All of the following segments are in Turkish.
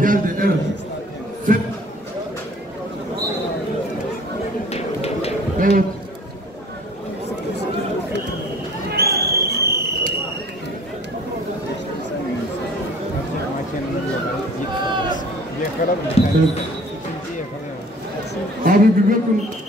Geldi evet. Evet. Evet. Abi bir bakın.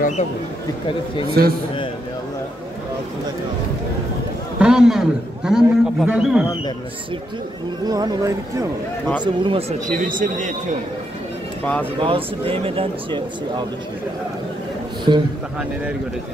İyi, önemli kural da bu. Dikkat et şeyini. Ses. Tamam mı abi? Tamam mı? Güzel değil mi? derler. Sırtı vurduğu an olay bitiyor mu? Yoksa vurmasa, çevirse bile yetiyor mu? Bazı Bazısı değmeden şey, şey aldı çünkü. Ses. daha neler göreceğiz.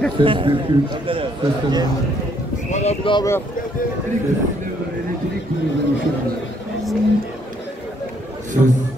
Ses 1 2 3. Ses tamam. Bana bir daha ver. Anda. Ses.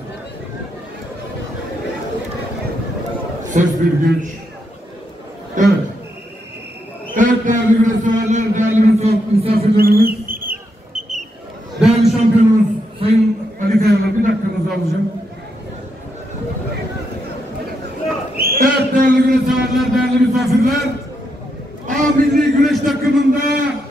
Ses bir güç. Evet. Evet değerli güreşseverler, değerli misaf- misafirlerimiz, değerli şampiyonumuz Sayın Ali Kayalar bir dakikanızı alacağım.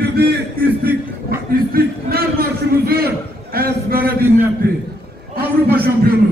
Çektirdi. İstik, İstiklal Marşımızı ezbere dinletti. Avrupa şampiyonu,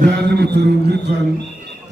Değerli muhtarım lütfen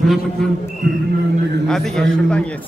protokol tribünün önüne gelin. Hadi geç, şuradan geç.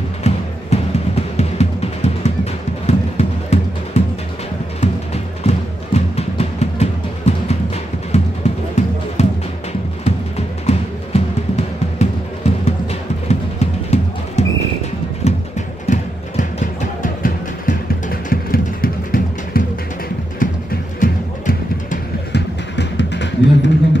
Thank you.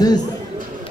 Ses.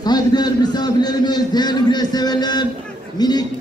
Saygıdeğer misafirlerimiz, değerli güreş severler, minik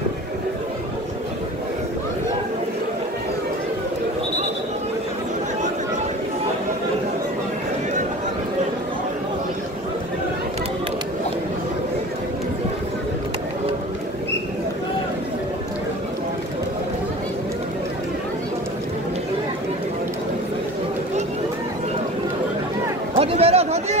Hadi Berat hadi.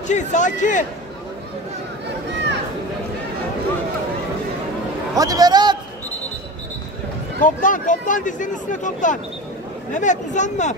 Sakin sakin. Hadi Berat. Toplan toplan dizlerin üstüne toplan. Mehmet uzanma.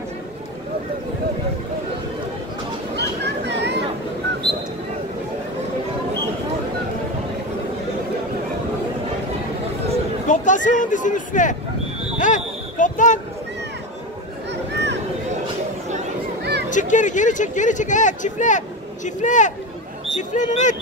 Toplansana onun dizinin üstüne. He? Toplan. Çık geri, geri çık, geri çık. He, çifle, çifle, çifle Mehmet.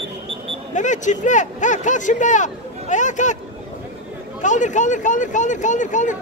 Mehmet çifle. He, kalk şimdi ayağa. Ayağa kalk. Kaldır, kaldır, kaldır, kaldır, kaldır, kaldır.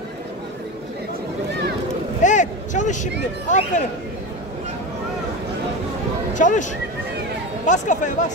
Evet, çalış şimdi. Aferin. Çalış. Bas kafaya, bas.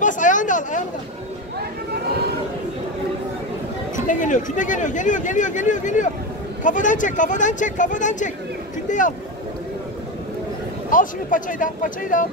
Bas ayağını al ayağını al. Künde geliyor künde geliyor geliyor geliyor geliyor geliyor. Kafadan çek kafadan çek kafadan çek. Kündeyi al. Al şimdi paçayı da paçayı da al.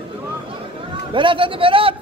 Berat hadi Berat.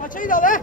Paçayı da al he.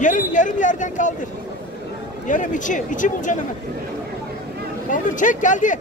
Yarım yarım yerden kaldır. Yarım içi içi bulacağım hemen. Kaldır çek geldi.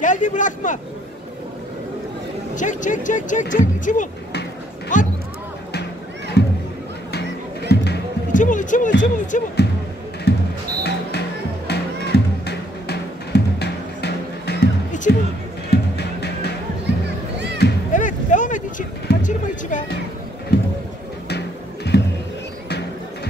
Geldi bırakma. Çek çek çek çek çek içi bul. At. İçe bul, içe bul, içe bul, içe bul. İçi bul. Evet, devam et içi. Kaçırma içi be.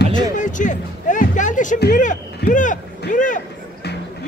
Kaçırma içi. Evet, geldi şimdi yürü. Yürü, yürü.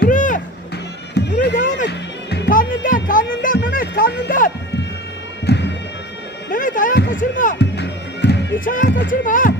Yürü. Yürü, devam et. Karnından, karnından Mehmet, karnından. Mehmet ayak kaçırma. Hiç ayak kaçırma ha.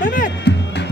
Mehmet.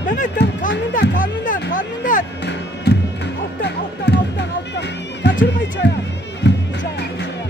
Mehmet tam karnından karnından karnından. Alttan alttan alttan alttan. Kaçırma hiç ayağı. Hiç ayağı hiç ayağı.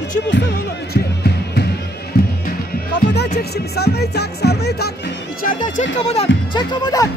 Bu. İçi bustan oğlum içi. Kafadan çek şimdi sarmayı tak sarmayı tak. İçeriden çek kafadan çek kafadan.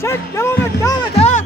Çek devam et devam et ha.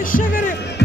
Eşek herif.